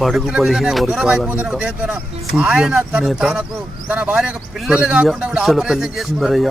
బడుగు బలహీన వర్గాల ఆయన సిపిఎం తన- నేత స్వర్గీయ పుచ్చలపల్లి సుందరయ్య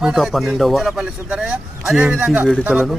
నూట పన్నెండవ. జయంతి వేడుకలను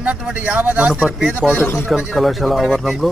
వనపర్తి పాలిటెక్నికల్ కళాశాల ఆవరణంలో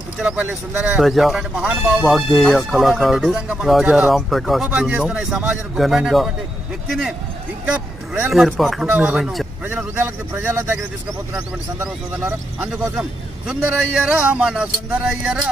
ప్రజా సంస్మరణ కళాకారుడు నిజంగా మనం రాజా చాలా రామ్ ప్రకాష్ బృందం ఘనంగా ఇంకా ప్రజలు హృదయాలకు ప్రజల దగ్గర తీసుకుపోతున్నటువంటి సందర్భ సోదరులారా. అందుకోసం సుందరయ్యరా మన సుందరయ్యరా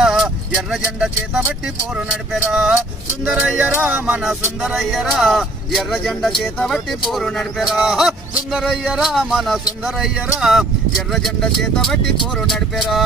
ఎర్ర జెండ చేత బట్టి పోరు నడిపెరా. సుందరయ్యరా మన సుందరయ్యరా ఎర్ర జెండ చేత బట్టి పోరు నడిపెరా. సుందరయ్యరా మన సుందరయ్యరా ఎర్ర జెండ చేత బట్టి పోరు నడిపెరా.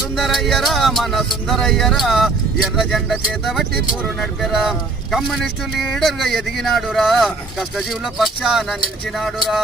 సుందరయ్యరా మన సుందరయ్యరా ఎర్ర జెండ చేత బట్టి పోరు నడిపెరా. కమ్యూనిస్టు లీడర్గా ఎదిగినాడురా కష్టజీవుల పక్షాన నిలిచినాడురా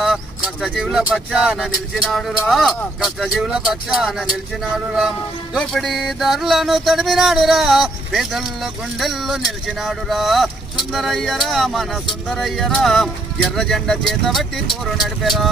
కష్టజీవుల పక్షాన నిలిచినాడురా కష్టజీవుల పక్షాన నిలిచినాడురా దోపిడీదారులను తడిమినాడురా పేదల్లో గుండెల్లో నిలిచినాడురా సుందరయ్యరా మన సుందరయ్య సుందరయ్యరా ఎర్ర జెండ చేత బట్టి పోరు నడిపెరా.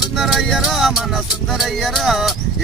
సుందరయ్యరా మన సుందరయ్యరా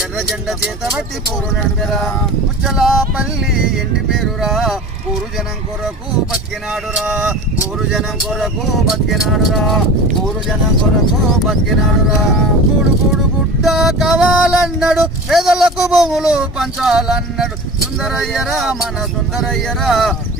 ఎర్ర జెండ చేత బట్టి పోరు నడిపెరా. ముచ్చలాపల్లి ఎండి పేరురా పూరు జనం కొరకు బతికినాడురా. పూరు జనం కొరకు బతికినాడురా. పూరు జనం కొరకు బతికినాడురా. కూడు కూడు గుడ్డ కావాలన్నాడు పేదలకు భూములు పంచాలన్నాడు. సుందరయ్యరా మన సుందరయ్యరా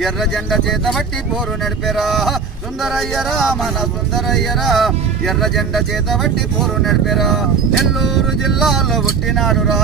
ఎర్ర జెండ చేత బట్టి పోరు నడిపెరా. సుందరయ్యరా మన సుందరయ్యరా ఎర్ర జెండ చేత బట్టి పోరు నడిపెరా. నెల్లూరు జిల్లాలో పుట్టినాడురా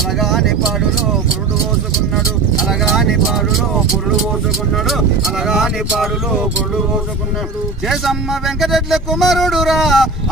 అలగాని పాడులో పురుడు పోసుకున్నాడు అలగాని పాడులో పురుడు పోసుకున్నాడు అలగాని పాడులో పురుడు పోసుకున్నాడు. చేసమ్మ వెంకటెట్ల కుమారుడురా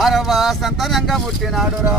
అరవా సంతనంగా పుట్టినాడురా.